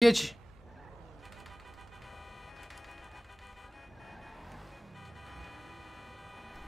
Geç.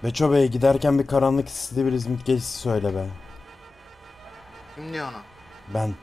Beço Bey giderken bir karanlık hisli bir İzmit gezisi söyle be. Kim diyor onu? Ben.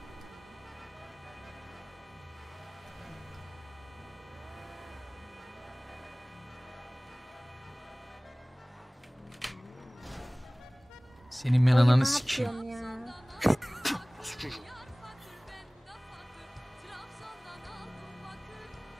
Senin ben ananı sikeyim.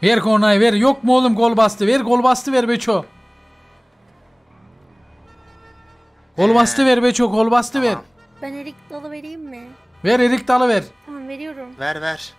Ver kornayı ver. Yok mu oğlum gol bastı? Ver gol bastı ver Beço. Gol bastı ver Beço. Gol bastı ver. Tamam. Ben erik dalı vereyim mi? Ver Erik Dalı ver. Tamam veriyorum. Ver ver.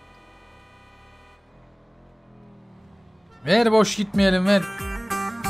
Ver boş gitmeyelim ver.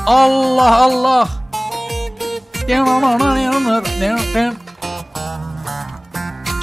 Allah Allah.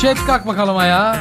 Chat kalk bakalım ayağa.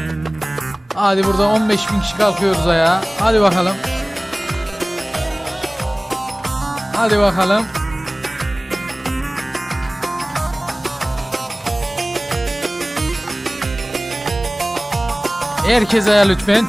Hadi burada 15 bin kişi kalkıyoruz ayağa. Hadi bakalım. Hadi bakalım. Herkes ayağa lütfen.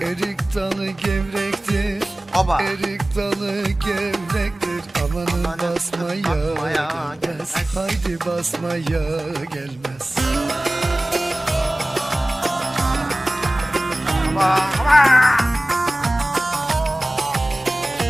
Erik dalı gevrektir Baba. Erik dalı gevrektir Amanın Amanın basmaya basmaya gelmez gelmez. Haydi basmaya gelmez Baba. Baba.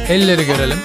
Elleri görelim.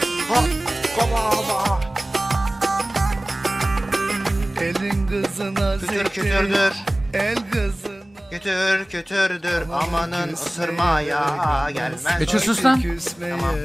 Elin kızına Kütür kütürdür. El kızına Kütür kütürdür. Amanın ısırmaya gelmez. Geçiyor sus lan. Tamam.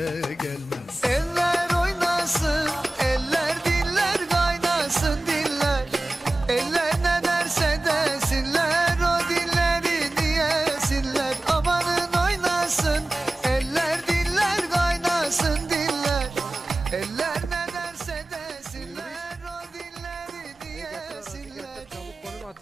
gelmez Eller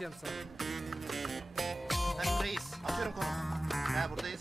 Ben buradayız. Atıyorum konu. Ha buradayız.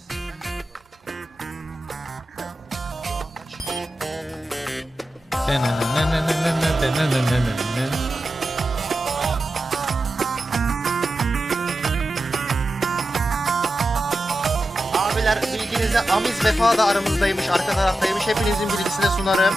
Abiler bilginize Amiz Vefa da aramızdaymış. Arka taraftaymış. Hepinizin bilgisine sunarım.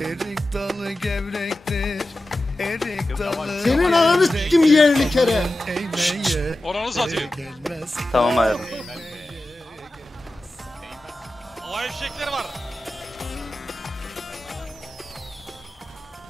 Erik dalı gevrektir Erik dalı Senin ananı sikim yerini kere. Eğmeye Oranı satayım. gelmez Tamam abi. Havai fişekleri var.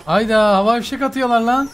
Hayda hava fişek atıyorlar lan.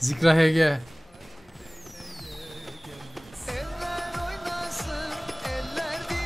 Zikra HG.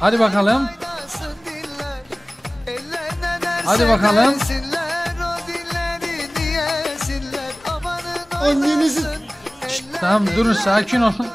Hadi bakalım. Hadi bakalım. Annenizi eller Tamam durun sakin olun.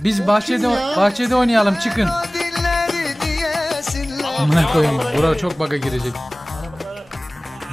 Biz bahçede bahçede oynayalım çıkın. Amına koyayım. Bura çok baga girecek.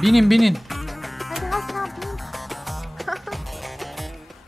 Binin binin.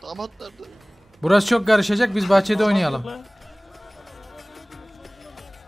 Damat nerede? Burası çok karışacak. Biz bahçede oynayalım.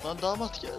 Lan damat geldi.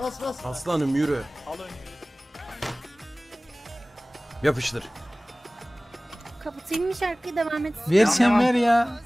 Bas bas. Aslanım yürü. Yapıştır. Kapatayım mı şarkıyı devam et. Ver sen ver ya.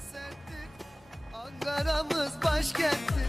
Ankara'mız başkenttir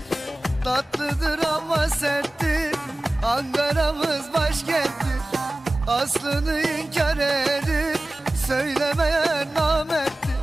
Tatlıdır ama serttir Ankara'mız başkenttir. Aslını inkar edip Söylemeyen namerttir.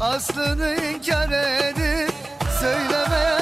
Aslını inkar edip Söylemeyen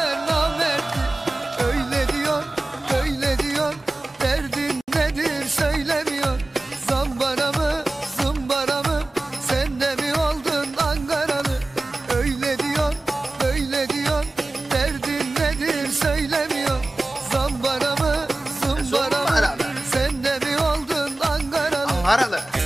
Narada.